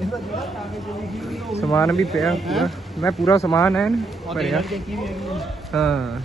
ਇਹਦਾ ਜਿਹੜਾ ਕਾਗਜ਼ ਤੇ ਲਿਖੀ ਹੋਈ ਉਹ ਸਮਾਨ ਵੀ ਪਿਆ ਪੂਰਾ। ਮੈਂ ਪੂਰਾ ਸਮਾਨ ਹੈ ਭਰਿਆ। ਹਾਂ।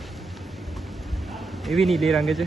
ਇਹ ਵੀ ਨੀਲੇ ਰੰਗ ਚ।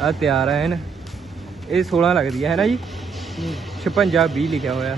ਆ ਤਿਆਰ ਹੈ ਨਾ। ਇਹ 16 ਲੱਗਦੀ ਹੈ ਹੈ ਨਾ ਜੀ? 56 20 ਲਿਖਿਆ ਹੋਇਆ।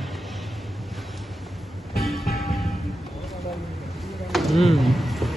ਹੂੰ।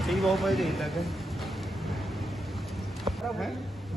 ਠੀਕ ਬਹੁਤ ਪਏ ਦੇਖ ਲੱਗ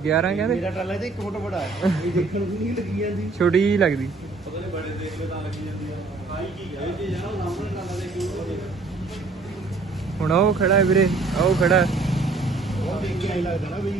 11 ਕਹਿੰਦੇ? ਮੇਰਾ ਟਰਾਲਾ ਤੇ 1 ਫੁੱਟ ਬੜਾ ਹੈ। ਇਹ ਦੇਖਣ ਨੂੰ ਨਹੀਂ ਲੱਗੀ ਜਾਂਦੀ। ਛੋਟੀ ਜਿਹੀ ਲੱਗਦੀ। ਪਤਾ ਨਹੀਂ ਬੜੇ ਦੇਖ ਲੈ ਤਾਂ ਲੱਗੀ ਜਾਂਦੀ ਆ ਆਈ ਕੀ ਹੈ ਇਹ ਜਣਾ ਸਾਹਮਣੇ ਟਾਲਾ ਦੇ ਕਿਉਂ ਹੁਣ ਉਹ ਖੜਾ ਹੈ। ਵੀਰੇ ਉਹ ਖੜਾ। ਉਹ ਦੇਖ ਕੇ ਐਂ ਲੱਗਦਾ ਨਾ ਵੀ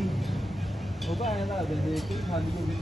ਉਹ ਤਾਂ ਐਂ ਲੱਗਦਾ ਦੇਖ ਕੇ ਖਾਲੀ ਹੋ ਗਈ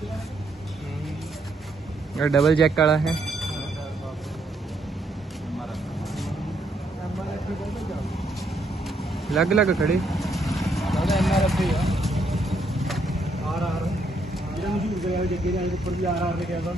ਇਹ ਡਬਲ ਜੈਕ ਵਾਲਾ ਹੈ। ਜਾ ਅਲੱਗ ਅਲੱਗ ਖੜੇ। ਐਮਆਰਐਫ ਆ। ਆਰ ਆਰ ਜਿਹੜਾ ਮਸ਼ਹੂਰ ਕਰਿਆ ਹੋਇਆ ਜੱਗੇ ਦੇ ਐਂ ਉੱਪਰ ਵੀ ਆਰ ਆਰ ਲਿਖਿਆ ਵਾ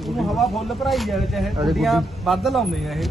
ਉਹਨੂੰ ਹਵਾ ਫੁੱਲ ਭਰਾਈ ਜਾਵੇ ਚਾਹੇ ਵੱਧ ਲਾਉਂਦੇ ਆ ਇਹ।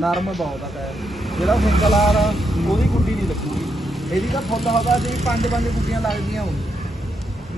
ਨਰਮ ਬਹੁਤ ਆ ਟਾਇਰ ਜਿਹੜਾ ਸਿੰਗਲ ਆਰ ਆ ਉਹਦੀ ਕੁੱਡੀ ਨਹੀਂ ਲੱਗੂਗੀ। ਇਹਦੀ ਤਾਂ ਫੁੱਲ ਹਵਾ ਜੇ ਪੰਜ ਪੰਜ ਕੁੱਡੀਆਂ ਲੱਗਦੀਆਂ ਹੋਣ।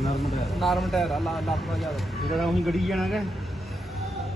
ਨਰਮ ਟਾਇਰ ਨਰਮ ਟਾਇਰ ਆ ਲਾ ਲਾਪਣਾ ਜ਼ਿਆਦਾ। ਜਿਹੜਾ ਉਹੀ ਗੜੀ ਜਾਣਾ ਕਿ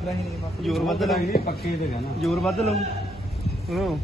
ਨਹੀਂ ਨਹੀਂ ਬਸ। ਜ਼ੋਰ ਵੱਧ ਲਾਉ ਪੱਕੇ ਦੇ ਨਾ ਜ਼ੋਰ ਵੱਧ ਲਾਉ ਹੂੰ।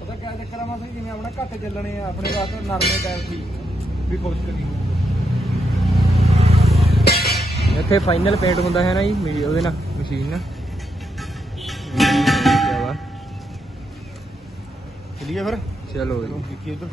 ਪਤਾ ਕਿਆ ਚੱਕਰ ਆ ਮਾਸਾ ਜੀ, ਜਿਵੇਂ ਆਪਣਾ ਘੱਟ ਚੱਲਣੇ ਆ ਆਪਣੇ ਵਾਸਤੇ ਨਰਮੇ ਟਾਇਰ ਠੀਕ ਵੀ ਖੁਸ਼ ਕਰੀ ਇੱਥੇ ਫਾਈਨਲ ਪੇਂਟ ਹੁੰਦਾ ਹੈ ਨਾ ਜੀ ਮੇਰੀ ਉਹਦੇ ਨਾਲ ਮਸ਼ੀਨ ਨਾਲ। ਚਲੀਏ ਫਿਰ? ਚਲੋ ਜੀ। ਦੇਖੀਏ ਉਧਰ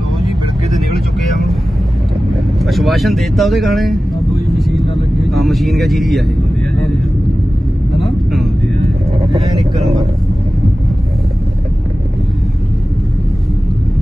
ਲੋ ਜੀ ਬਿੜਕੇ ਤੇ ਨਿਕਲ ਚੁੱਕੇ ਆ ਹੁਣ ਅਸ਼ਵਾਸਨ ਦੇਤਾ ਉਹਦੇ ਗਾਣੇ? ਆ ਦੂਈ ਮਸ਼ੀਨ ਨਾਲ ਲੱਗੀ ਆ ਮਸ਼ੀਨ ਕਾ ਚੀਰੀ ਆ ਇਹ। ਹਨਾ? ਹਾਂ। ਐਨ ਇੱਕ ਨੰਬਰ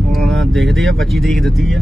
ਹੁਣ ਨਾ ਦੇਖਦੇ ਆ 25 ਤਰੀਕ ਦਿੱਤੀ ਆ।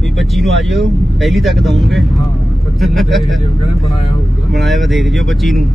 ਵੀ 25 ਨੂੰ ਆ ਜਿਓ ਪਹਿਲੀ ਤੱਕ ਦਊਂਗੇ। ਹਾਂ ਬੱਚੇ ਨੂੰ ਦੇਖ ਜਿਓ ਕਹਿੰਦੇ ਬਣਾਇਆ ਹੋਊਗਾ। ਬਣਾਇਆ ਵਾ ਦੇਖ ਜਿਓ 25 ਨੂੰ।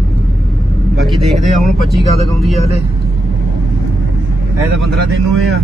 ਬਾਕੀ ਦੇਖਦੇ ਆ ਹੁਣ 25 ਕਦ ਆਉਂਦੀ ਆ ਹਲੇ ਐ ਤਾਂ 15 ਦਿਨ ਹੋਏ ਆ।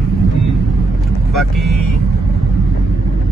ਬਾਕੀ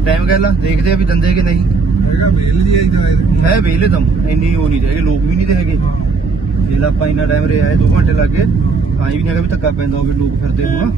ਟਾਈਮ ਗੱਲ ਦੇਖਦੇ ਆ ਵੀ ਦੰਦੇ ਕਿ ਨਹੀਂ। ਹੈਗਾ ਵੇਲ ਜੀ ਆਈ ਦਾ ਹੈ ਵੇਲੇ ਤਾਂ ਇੰਨੀ ਉਹ ਨਹੀਂ ਹੈਗੇ ਲੋਕ ਵੀ ਨਹੀਂ ਤੇ ਹੈਗੇ। ਜੇ ਆਪਾਂ ਇੰਨਾ ਟਾਈਮ ਰਿਹਾ 2 ਘੰਟੇ ਲੱਗ ਗਏ ਆਈ ਵੀ ਨਹੀਂ ਹੈਗਾ ਵੀ ਧੱਕਾ ਪੈਂਦਾ ਹੋਵੇ ਲੋਕ ਫਿਰਦੇ ਹੋਣ।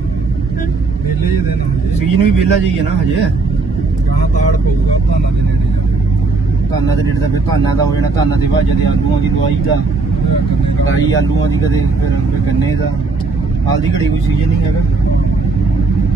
ਵੇਲੇ ਜੀ ਦਿਨ ਹੁੰਦੇ ਸੀਜ਼ਨ ਵੀ ਵੇਲਾ ਜਾਈਏ ਨਾ ਹਜੇ। ਗਾਣਾ ਤਾੜ ਪਊਗਾ ਭਾਨਾ ਦੇ ਨੇੜੇ ਜਾ ਧਾਨਾਂ ਦੇ ਨੇੜੇ ਦਾ ਫਿਰ ਧਾਨਾਂ ਦਾ ਹੋ ਜਾਣਾ ਧਾਨਾਂ ਦੇ ਭਾਜੇ ਦੇ ਆਲੂਆਂ ਦੀ ਦਵਾਈ ਦਾ। ਦਵਾਈ ਆਲੂਆਂ ਦੀ ਕਦੇ ਫਿਰ ਗੰਨੇ ਦਾ। ਹਾਲ ਦੀ ਘੜੀ ਕੋਈ ਸੀਜ਼ਨ ਨਹੀਂ ਹੈਗਾ।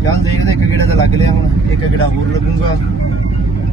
ਚੱਲ ਦੇਖਦੇ ਇੱਕ ਗੇੜਾ ਤਾਂ ਲੱਗ ਲਿਆ ਹੁਣ ਇੱਕ ਗੇੜਾ ਹੋਰ ਲੱਗੂਗਾ।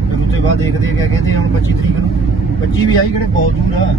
ਫਿਰ ਉਸ ਤੋਂ ਬਾਅਦ ਦੇਖਦੇ ਆ ਕਿਆ ਕਹਿੰਦੇ ਹੁਣ 25 ਤਰੀਕ ਨੂੰ। 25 ਵੀ ਆਈ ਕਿਹੜੇ ਬਹੁਤ ਦੂਰ ਆ।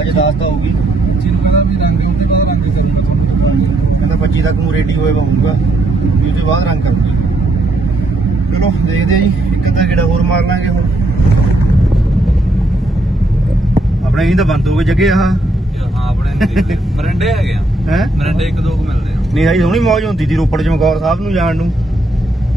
ਅੱਜ 10 ਤਾਂ ਹੋਊਗੀ। ਬੱਚੀ ਨੂੰ ਕਹਿੰਦਾ ਵੀ ਰੰਗ ਉਹਦੇ ਬਾਅਦ ਰੰਗ ਕਰੂੰਗਾ ਤੁਹਾਨੂੰ ਕਹਿੰਦਾ 25 ਤੱਕ ਨੂੰ ਰੈਡੀ ਹੋਏ ਹੋਊਗਾ ਉਸ ਤੋਂ ਬਾਅਦ ਰੰਗ ਕਰੂਗੀ। ਚਲੋ ਦੇਖਦੇ ਆ ਜੀ। ਇੱਕ ਅੱਧਾ ਗੇੜਾ ਹੋਰ ਮਾਰ ਲਾਂਗੇ ਹੁਣ। ਆਪਣੇ ਇਹ ਤਾਂ ਬੰਦ ਹੋ ਗਏ ਜਗੇ ਆਹ। ਹਾਂ ਆਪਣੇ ਮਰੰਡੇ ਹੈਗੇ ਆ। ਹੈ? ਮਰੰਡੇ ਇੱਕ ਦੋ ਕੁ ਮਿਲਦੇ ਆ। ਨਹੀਂ ਆਈ ਸੋਹਣੀ ਮੌਜ ਹੁੰਦੀ ਸੀ ਰੋਪੜ ਚਮਕੌਰ ਸਾਹਿਬ ਨੂੰ ਜਾਣ ਨੂੰ।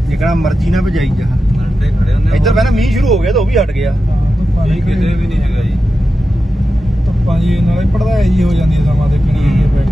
ਜਿਕਣਾ ਮਰਜ਼ੀ ਨਾ ਭਜਾਈ ਜਾ। ਮਰੰਡੇ ਖੜੇ ਹੁੰਦੇ ਇੱਧਰ ਪਹਿਲਾਂ ਮੀਂਹ ਸ਼ੁਰੂ ਹੋ ਗਿਆ ਤਾਂ ਉਹ ਵੀ ਹਟ ਗਿਆ। ਧੁੱਪਾਂ ਇਹ ਕਿਤੇ ਵੀ ਨਹੀਂ ਹੈਗਾ ਜੀ। ਧੁੱਪਾਂ ਜੀ ਨਾਲੇ ਪੜਦਾਈ ਜੀ ਹੋ ਜਾਂਦੀ ਹੈ ਸਮਾਂ ਦੇਖਣੀ ਜੀ ਪੈ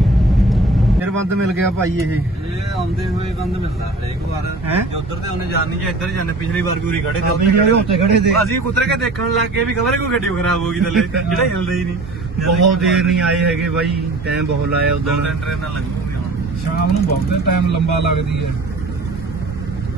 ਫਿਰ ਬੰਦ ਮਿਲ ਗਿਆ ਭਾਈ ਇਹ। ਇਹ ਆਉਂਦੇ ਹੋਏ ਬੰਦ ਮਿਲਦਾ ਹਰੇਕ ਵਾਰ। ਹੈਂ? ਜੇ ਉਧਰ ਤੇ ਉਹਨੇ ਜਾਣੀ ਜਾਂ ਇੱਧਰ ਜਾਂਦੇ ਪਿਛਲੀ ਵਾਰ ਵੀ ਉਰੀ ਖੜੇ ਹਾਂ, ਪਿਛਲੀ ਵਾਰੀ ਉੱਥੇ ਖੜੇ ਤੇ। ਅਸੀਂ ਕੁਤਰ ਕੇ ਦੇਖਣ ਲੱਗ ਗਏ ਵੀ ਖਬਰ ਕੋਈ ਗੱਡੀ ਖਰਾਬ ਹੋ ਗਈ ਥੱਲੇ? ਜਿਹੜਾ ਹਿਲਦਾ ਹੀ ਨਹੀਂ। ਬਹੁਤ ਦੇਰ ਨਹੀਂ ਆਏ ਹੈਗੇ ਬਾਈ ਟਾਈਮ ਬਹੁਤ ਲਾਇਆ ਦੋ ਉਦੋਂ ਟ੍ਰੇਨਾਂ ਲੱਗੂਗੀਆਂ ਹੁਣ। ਸ਼ਾਮ ਨੂੰ ਬਹੁਤ ਟਾਈਮ ਲੰਬਾ ਲੱਗਦੀ ਹੈ।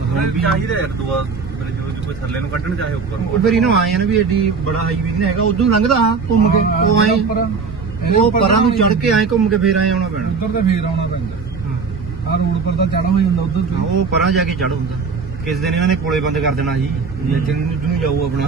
ਹੁਣ ਵੀ ਚਾਹੀਦਾ ਯਾਰ ਦੁਆ ਮੇਰੇ ਜੋ ਕੋਈ ਥੱਲੇ ਨੂੰ ਕੱਢਣ ਚਾਹੇ ਉੱਪਰ ਉਹ ਫਿਰ ਇਹਨੂੰ ਆਏ ਨਾ ਵੀ ਐਡੀ ਬੜਾ ਹਾਈਵੇ ਨਹੀਂ ਹੈਗਾ ਉਦੋਂ ਲੰਘਦਾ ਹਾਂ ਘੁੰਮ ਕੇ ਉਹ ਆਏ। ਉੱਪਰ ਉਹ ਉੱਪਰ ਪਰਾਂ ਨੂੰ ਚੜ ਕੇ ਆਏ ਘੁੰਮ ਕੇ ਫੇਰ ਆਏ ਆਉਣਾ ਪੈਣਾ। ਉੱਧਰ ਤੇ ਫੇਰ ਆਉਣਾ ਪੈਂਦਾ। ਆ ਰੋਡ ਪਰ ਤਾਂ ਚੜਾ ਹੋਈ ਹੁੰਦਾ ਉੱਧਰ ਤੇ। ਉਹ ਪਰਾਂ ਜਾ ਕੇ ਚੜ ਹੁੰਦਾ। ਕਿਸ ਦਿਨ ਇਹਨਾਂ ਨੇ ਪੁਲੇ ਬੰਦ ਕਰ ਦੇਣਾ ਜੀ ਜੇ ਨੂੰ ਨੂੰ ਜਾਊ ਆਪਣਾ।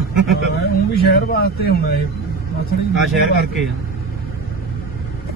ਉਹ ਵੀ ਸ਼ਹਿਰ ਵਾਸਤੇ ਹੋਣਾ ਇਹ। ਆ ਸ਼ਹਿਰ ਕਰਕੇ ਆ।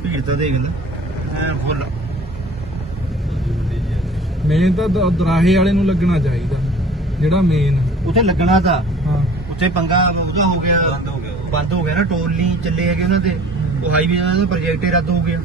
ਭੀੜ ਤਾਂ ਦੇਖ ਲੈ। ਐ ਫੁੱਲ। ਮੇਨ ਤਾਂ ਦ- ਦਰਾਹੇ ਵਾਲੇ ਨੂੰ ਲੱਗਣਾ ਚਾਹੀਦਾ ਜਿਹੜਾ ਮੇਨ ਉੱਥੇ ਲੱਗਣਾ ਤਾਂ। ਹਾਂ। ਉੱਥੇ ਪੰਗਾ ਉਹਦਾ ਹੋ ਗਿਆ। ਬੰਦ ਹੋ ਗਿਆ ਉਹ। ਬੰਦ ਹੋ ਗਿਆ ਨਾ ਟੋਲ ਨਹੀਂ ਚੱਲੇ ਹੈਗੇ ਉਹਨਾਂ ਤੇ ਉਹ ਹਾਈਵੇ ਦਾ ਪ੍ਰੋਜੈਕਟ ਹੀ ਰੱਦ ਹੋ ਗਿਆ।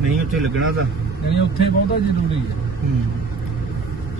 ਨਹੀਂ ਉੱਥੇ ਲੱਗਣਾ ਤਾਂ। ਯਾਨੀ ਉੱਥੇ ਬਹੁਤਾ ਜ਼ਰੂਰੀ ਹੈ।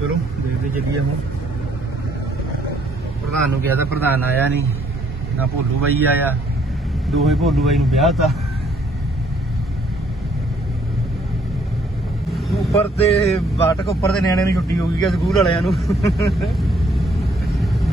ਚਲੋ ਦੇਖਦੇ ਚੱਲੀਏ ਹੁਣ। ਪ੍ਰਧਾਨ ਨੂੰ ਕਿਹਾ ਤਾਂ ਪ੍ਰਧਾਨ ਆਇਆ ਨਹੀਂ ਨਾ ਭੋਲੂ ਬਾਈ ਆਇਆ। ਦੋਹੇ ਭੋਲੂ ਬਾਈ ਨੂੰ ਵਿਆਹ ਤਾ। ਉੱਪਰ ਤੇ ਬਾਟਕ ਉੱਪਰ ਦੇ ਨਿਆਣੇ ਨੂੰ ਛੁੱਟੀ ਹੋ ਗਈ ਕਿ ਸਕੂਲ ਵਾਲਿਆਂ ਨੂੰ।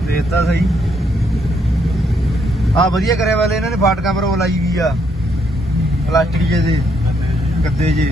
ਦੇਤਾ ਸਹੀ। ਆ ਵਧੀਆ ਕਰਿਆ ਵਾਲੇ, ਇਹਨਾਂ ਨੇ ਫਾਟਕਾਂ ਪਰ ਉਹ ਲਾਈ ਵੀ ਆ। ਪਲਾਸਟਿਕ ਜੇ ਦੇ, ਗੱਦੇ ਜੇ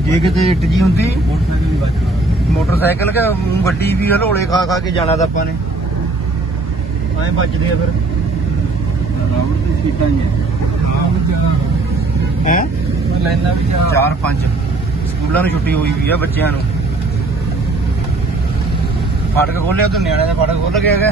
ਜੇ ਕਿਤੇ ਇੱਟ ਜੀ ਹੁੰਦੀ, ਮੋਟਰਸਾਈਕਲ ਵੀ ਬਚਣਾ ਮੋਟਰਸਾਈਕਲ ਕਿ ਗੱਡੀ ਵੀ ਹਲੋਲੇ ਖਾ ਖਾ ਕੇ ਜਾਣਾ ਤਾਂ ਆਪਾਂ ਨੇ। ਐਂ ਵੱਜਦੇ ਆ ਫਿਰ। ਰਾਵੜ ਤੇ ਸੀਟਾਂ ਹੀ? ਆ ਹੈ ਮੈਂ ਵੀ ਚਾਰ ਪੰਜ। ਸਕੂਲਾਂ ਨੂੰ ਛੁੱਟੀ ਹੋਈ ਵੀ ਆ ਬੱਚਿਆਂ ਨੂੰ। ਫਾਟਕ ਖੋਲਿਆ ਤਾਂ ਨਿਆਣਿਆਂ ਦਾ ਫਾਟਕ ਖੁੱਲ ਗਿਆ ਹੈਗਾ।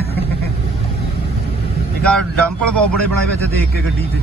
ਇੱਕ ਆ ਡੰਪਲ ਬਹੁਤ ਬੜੇ ਬਣਾਏ ਵੇ ਇੱਥੇ ਦੇਖ ਕੇ ਗੱਡੀ ਤੇ।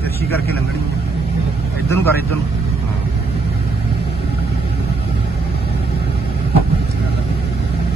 ਤਿਰਛੀ ਕਰਕੇ ਲੰਘਣੀ ਆ। ਇੱਧਰ ਨੂੰ ਕਰ, ਇੱਧਰ ਨੂੰ।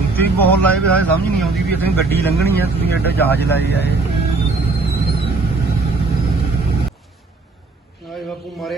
ਉੱਤੇ ਬਹੁਤ ਲਾਏ ਵੇ ਸਮਝ ਨਹੀਂ ਆਉਂਦੀ ਵੀ ਇੱਥੇ ਗੱਡੀ ਲੰਘਣੀ ਹੈ ਤੁਸੀਂ ਐਡਾ ਜਹਾਜ਼ ਲਾਏ ਆਏ।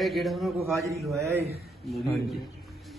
ਮਾਰੇ ਗੇੜਾ ਉਹਨਾਂ ਕੋਈ ਹਾਜ਼ਰੀ ਲਵਾਇਆ ਏ? ਹਾਂਜੀ।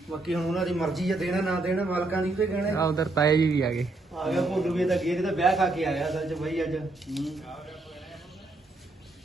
ਬਾਕੀ ਹੁਣ ਉਹਨਾਂ ਦੀ ਮਰਜ਼ੀ ਆ ਦੇਣਾ ਨਾ ਦੇਣਾ ਮਾਲਕਾਂ ਦੀ ਤੇ ਕਹਿਣਾ ਆ ਉਧਰ ਤਾਇਆ ਜੀ ਵੀ ਆ ਗਏ। ਆ ਗਿਆ ਭੋਲੂ ਵੀ ਤਾਂ ਗੇਰ ਦਾ ਵਿਆਹ ਖਾ ਕੇ ਆਇਆ ਅਸਲ ਚ ਬਈ ਅੱਜ।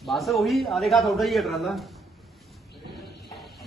ਬਸ ਉਹੀ ਆ ਦੇਖਾ ਤੁਹਾਡਾ ਹੀ ਟਰਾਲਾ।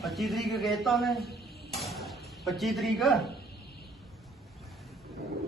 25 ਤਰੀਕ ਕਹਿਤਾ ਉਹਨੇ। 25 ਤਰੀਕ?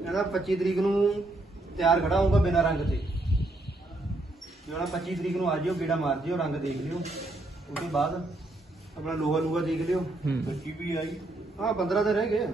ਕਹਿੰਦਾ 25 ਤਰੀਕ ਨੂੰ ਤਿਆਰ ਖੜਾ ਹੋਊਗਾ ਬਿਨਾਂ ਰੰਗ ਤੇ। ਜਿਹੜਾ 25 ਤਰੀਕ ਨੂੰ ਆ ਜਿਓ ਗੇੜਾ ਮਾਰ ਜਿਓ ਰੰਗ ਦੇਖ ਲਿਓ। ਉਸ ਤੋਂ ਬਾਅਦ ਆਪਣਾ ਲੋਹਾ ਲੂਹਾ ਦੇਖ ਲਿਓ ਹੂੰ। 25 ਵੀ ਆਈ। ਹਾਂ 15 ਤੇ ਰਹਿ ਗਏ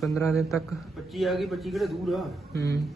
15 ਦਿਨ ਤੱਕ? 25 ਆ ਗਈ 25 ਕਿਹੜੇ ਦੂਰ ਆ? ਹੂੰ।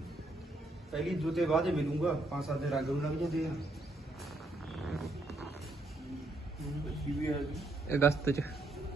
ਪਹਿਲੀ ਦੂਤੇ ਬਾਅਦ ਹੀ ਮਿਲੂੰਗਾ ਪੰਜ ਸੱਤ ਦੇ ਰੰਗ ਨੂੰ ਲੱਗ ਜਾਂਦੇ ਆ। ਵੀ ਆ ਗਈ। ਅਗਸਤ ਚ।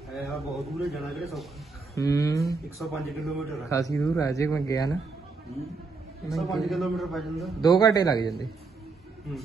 ਹੈ ਆ ਬਹੁਤ ਦੂਰ ਹੈ ਜਾਣਾ ਕਿਹੜੇ ਸੌਖਾ। ਹੂੰ। 105 ਕਿਲੋਮੀਟਰ ਆ। ਖਾਸੀ ਦੂਰ ਆ ਜੇ ਮੈਂ ਗਿਆ ਨਾ। 105 ਕਿਲੋਮੀਟਰ ਪੈ ਜਾਂਦਾ। 2 ਘੰਟੇ ਲੱਗ ਜਾਂਦੇ। ਹੂੰ।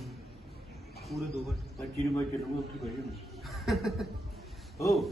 ਪੂਰੇ ਦੋ ਘੰਟੇ 25 ਨੂੰ ਮੈਂ ਚੱਲੂਗਾ ਉੱਥੇ ਬਹਿ ਜਾਣਾ। ਹੋ।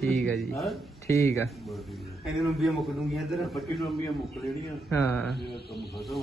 ਠੀਕ ਹੈ ਜੀ। ਹਾਂ। ਠੀਕ ਆ। ਬਸ ਠੀਕ ਹੈ ਇਹਨੇ ਲੰਬੀਆਂ ਮੁੱਕ ਦੂੰਗੀਆਂ ਇੱਧਰ 25 ਲੰਬੀਆਂ ਮੁੱਕ ਲੈਣੀਆਂ। ਹਾਂ। ਜੇ ਕੰਮ ਖਤਮ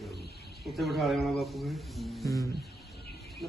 ਚਲੋ। ਉੱਥੇ ਬਿਠਾ ਲਿਆਉਣਾ ਬਾਪੂ ਨੇ। ਹੂੰ।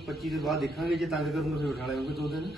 25 ਦੇ ਬਾਅਦ ਦੇਖਾਂਗੇ ਜੇ ਤੰਗ ਕਰੂੰਗੇ ਫਿਰ ਬਿਠਾ ਲਿਆਉਂਗੇ ਦੋ ਦਿਨ।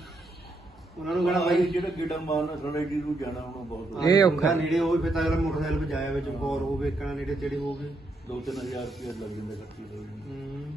ਉਹਨਾਂ ਨੂੰ ਕਹਣਾ ਭਾਈ ਬਾਈ ਜਿਹੜਾ ਗੇੜਾ ਮਾਰਨਾ ਥੋੜਾ ਜੀ ਨੂੰ ਜਾਣਾ ਹੁਣ ਬਹੁਤ। ਇਹ ਔਖਾ। ਨੇੜੇ ਹੋਵੇ ਫਿਰ ਤਾਂ ਅਗਲਾ ਮੋਟਰਸਾਈਕਲ 'ਤੇ ਜਾਇਆ ਵਿੱਚ ਬੌਰ ਹੋਵੇ ਕਣਾ ਨੇੜੇ ਤੇੜੇ ਹੋਵੇ। ਦੋ ਤਿੰਨ ਹਜ਼ਾਰ ਰੁਪਏ ਲੱਗ ਜਾਂਦਾ ਇਕੱਠੀ ਹੋ ਜਾਂਦੀ। ਹੂੰ।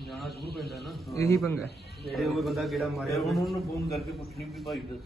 ਜਾਣਾ ਦੂਰ ਪੈਂਦਾ ਨਾ। ਇਹੀ ਪੰਗਾ ਹੈ। ਨੇੜੇ ਹੋਵੇ ਬੰਦਾ ਗੇੜਾ ਮਾਰਿਆ ਫਿਰ ਉਹਨੂੰ? ਫੋਨ ਕਰਕੇ ਪੁੱਛਣੀ ਵੀ ਭਾਈ ਦੱਸ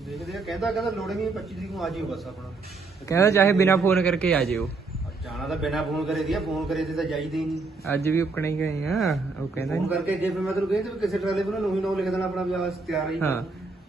ਦੇਖਦੇ ਆ ਕਹਿੰਦਾ ਕਹਿੰਦਾ ਲੋੜ ਨਹੀਂ 25 ਤਰੀਕ ਨੂੰ ਆ ਜਿਓ ਬਸ ਆਪਣਾ। ਕਹਿੰਦਾ ਚਾਹੇ ਬਿਨਾ ਫੋਨ ਕਰਕੇ ਆ ਜਿਓ। ਜਾਣਾ ਤਾਂ ਬਿਨਾ ਫੋਨ ਕਰੇ ਦਿਆ ਫੋਨ ਕਰੇ ਤੇ ਤਾਂ ਜਾਈਦੇ ਹੀ ਨਹੀਂ। ਅੱਜ ਵੀ ਉੱਕਣੇ ਹੀ ਗਏ ਆ ਉਹ ਕਹਿੰਦਾ ਫੋਨ ਨੀ। ਕਰਕੇ ਜੇ ਫਿਰ ਮੈਂ ਤੈਨੂੰ ਕਹਿੰਦਾ ਵੀ ਕਿਸੇ ਟਰਾਲੇ ਪਰ ਨੋਹੀ ਨੋ ਲਿਖ ਦੇਣਾ ਆਪਣਾ ਵਿਆਹ ਤਿਆਰ ਹੀ ਹਾਂ।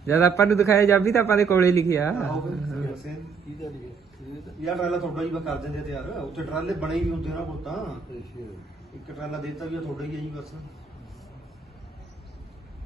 ਜਦ ਆਪਾਂ ਨੂੰ ਦਿਖਾਇਆ ਜਾਬੀ ਤਾਂ ਆਪਾਂ ਦੇ ਕੋਲੇ ਲਿਖਿਆ। ਆਹੋ ਫਿਰ ਦੱਸੇ ਕੀ ਹੈ? ਯਾਰ ਟਰਾਲਾ ਤੁਹਾਡਾ ਹੀ ਬਸ ਕਰ ਦਿੰਦੇ ਤਿਆਰ। ਉੱਥੇ ਟਰਾਲੇ ਬਣੇ ਹੀ ਵੀ ਹੁੰਦੇ ਨਾ ਕੋਲ ਤਾਂ ਅੱਛਾ ਇੱਕ ਟਰਾਲਾ ਦੇਤਾ ਵੀ ਆ ਤੁਹਾਡਾ ਹੀ ਹੈ ਜੀ ਬਸ।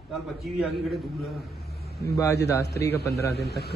ਚੱਲ 25 ਵੀ ਆ ਗਈ ਕਿਹੜੇ ਦੂਰ ਆ? ਬਾਅਦ 10 ਤਰੀਕ 15 ਦਿਨ ਤੱਕ।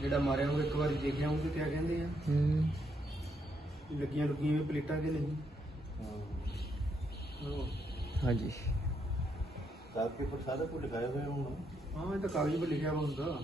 ਜਿਹੜਾ ਮਾਰਿਆ ਉਹ ਇੱਕ ਵਾਰੀ ਦੇਖਿਆ ਆਉਂਗੇ ਕਿਆ ਕਹਿੰਦੇ ਆ। ਹੂੰ। ਲੱਗੀਆਂ ਲੁੱਗੀਆਂ ਵੀ ਪਲੇਟਾਂ ਕਿ ਨਹੀਂ? ਹਾਂ। ਹਾਂਜੀ। ਕਾਕੇ ਪਰ ਸਾਰਾ ਕੁਝ ਲਿਖਾਇਆ ਹੋਇਆ ਹੁਣ। ਹਾਂ ਇਹ ਤਾਂ ਕਾਗਜ਼ 'ਤੇ ਲਿਖਿਆ ਵਾ ਹੁੰਦਾ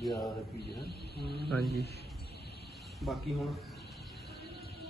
ਵੀ ਆਹ ਚੀਜ਼ ਹੈ। ਹਾਂਜੀ। ਬਾਕੀ ਹੁਣ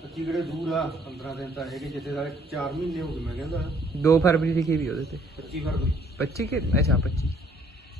25 ਕਿਹੜੇ ਦੂਰ ਆ? 15 ਦਿਨ ਤਾਂ ਹੈਗੇ ਜਿੱਥੇ ਦਾ 4 ਮਹੀਨੇ ਹੋ ਗਏ ਮੈਂ ਕਹਿੰਦਾ। 2 ਫਰਵਰੀ ਲਿਖੀ ਵੀ ਉਹਦੇ ਤੇ। 25 ਫਰਵਰੀ। 25 ਕਿ ਅੱਛਾ 25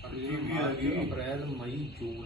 ਅਗਲੀ ਵੀ ਆ ਗਈ। ਅਪ੍ਰੈਲ ਮਈ ਜੂਨ।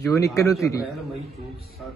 ਜੂਨ ਇੱਕ ਨੂੰ ਤੀਰੀ। ਅਪ੍ਰੈਲ ਮਈ ਜੂਨ ਸੱਤ।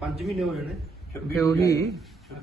ਪੰਜ ਮਹੀਨੇ ਹੋ ਜਾਣੇ। ਤੇ ਉਹੀ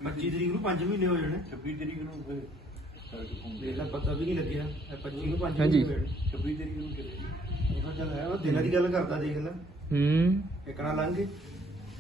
25 ਤਰੀਕ ਨੂੰ ਪੰਜ ਮਹੀਨੇ ਹੋ ਜਾਣੇ। 26 ਤਰੀਕ ਨੂੰ ਫਿਰ ਲੈ ਪਤਾ ਵੀ ਨਹੀਂ ਲੱਗਿਆ। ਇਹ 25 ਨੂੰ ਪੰਜ ਹਾਂਜੀ। ਮਹੀਨੇ ਹੋ ਜਾਣੇ। 26 ਤਰੀਕ ਨੂੰ ਤਾਂ ਚੱਲ ਹੈ ਉਹ ਦਿਨਾਂ ਦੀ ਗੱਲ ਕਰਦਾ ਦੇਖ ਲੈ। ਹੂੰ। ਇਕਣਾ ਲੰਘ ਗਏ। ਇਹ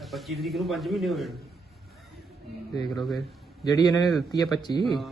25 ਤਰੀਕ ਨੂੰ ਪੰਜ ਮਹੀਨੇ ਹੋ ਜਾਣੇ ਦੇਖ ਲਓ ਫਿਰ। ਜਿਹੜੀ ਇਹਨਾਂ ਨੇ ਦਿੱਤੀ ਹੈ 25 ਹਾਂ।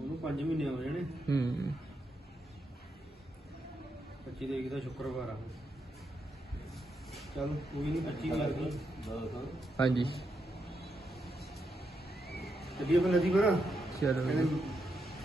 ਉਹਨੂੰ ਪੰਜ ਮਹੀਨੇ ਹੋ ਜਾਣੇ ਹੂੰ। 25 ਤਰੀਕ ਦਾ ਸ਼ੁੱਕਰਵਾਰ ਆ। ਚੱਲ ਕੋਈ ਨਹੀਂ 25 ਵੀ ਆ ਗਈ ਬਸ ਹਾਂਜੀ। ਚੱਲੀਏ ਫਿਰ ਨਦੀ ਪਰ। ਚਲੋ। ਕਹਿੰਦੇ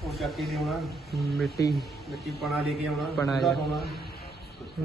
ਉਹ ਚੱਕ ਕੇ ਲਿਆਉਣਾ। ਮਿੱਟੀ। ਮਿੱਟੀ ਪਣਾ ਲੈ ਕੇ ਆਉਣਾ। ਪਣਾ। ਪਾਉਣਾ।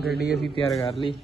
ਗੱਡੀ ਅਸੀਂ ਤਿਆਰ ਕਰ ਲਈ।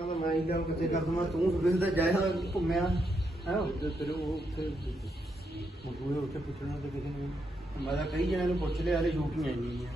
ਕਹਿੰਦਾ ਮੈਂ ਹੀ ਗੱਲ ਕਿੱਥੇ ਕਰ ਦਵਾਂ ਤੂੰ ਸਵੇਰ ਦਾ ਜਾਇਆ ਘੁੰਮਿਆ? ਹੈ? ਉੱਥੇ ਤੇਰੇ ਉਹ ਉੱਥੇ ਮਜ਼ਦੂਰ ਉੱਥੇ ਪੁੱਛਣਾ ਤੇ ਕਿਸੇ ਨੇ ਮੈਂ ਤਾਂ ਕਈ ਜਣਿਆਂ ਨੂੰ ਪੁੱਛ ਲਿਆ ਹਲੇ ਛੋਟੀਆਂ ਇੰਨੀਆਂ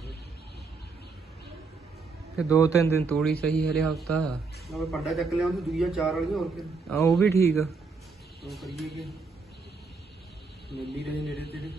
ਫਿਰ ਦੋ ਤਿੰਨ ਦਿਨ ਤੋੜੀ ਸਹੀ ਹਲੇ ਹਫਤਾ। ਮੈਂ ਪੰਡਾ ਚੱਕ ਲਿਆ ਤੇ ਦੂਜਾ ਚਾਰ ਵਾਲੀਆਂ ਹੋਰ ਕਿ ਆ ਉਹ ਵੀ ਠੀਕ ਆ। ਤੂੰ ਕਰੀਏ ਕਿ? ਮਿਲ ਹੀ ਰਹੇ ਨੇੜੇ ਤੇੜੇ।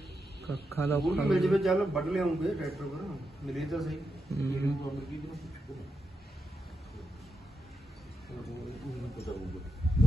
ਕੱਖਾਂ ਦਾ ਉਹ ਔਖਾ ਮਿਲ ਜਵੇ ਚੱਲ ਵੱਢ ਲਿਆਉਂਗੇ ਟਰੈਕਟਰ ਪਰ। ਮਿਲੇ ਤਾਂ ਸਹੀ। ਹੂੰ। ਪਤਾ ਹੋਊਗਾ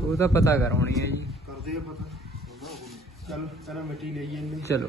ਉਹ ਤਾਂ ਪਤਾ ਕਰ ਹੋਣੀ ਹੈ ਜੀ। ਕਰਦੇ ਆ ਪਤਾ। ਚੱਲ ਕਹਿੰਦਾ ਮਿੱਟੀ ਲਈ ਜਾਂਦੇ। ਚਲੋ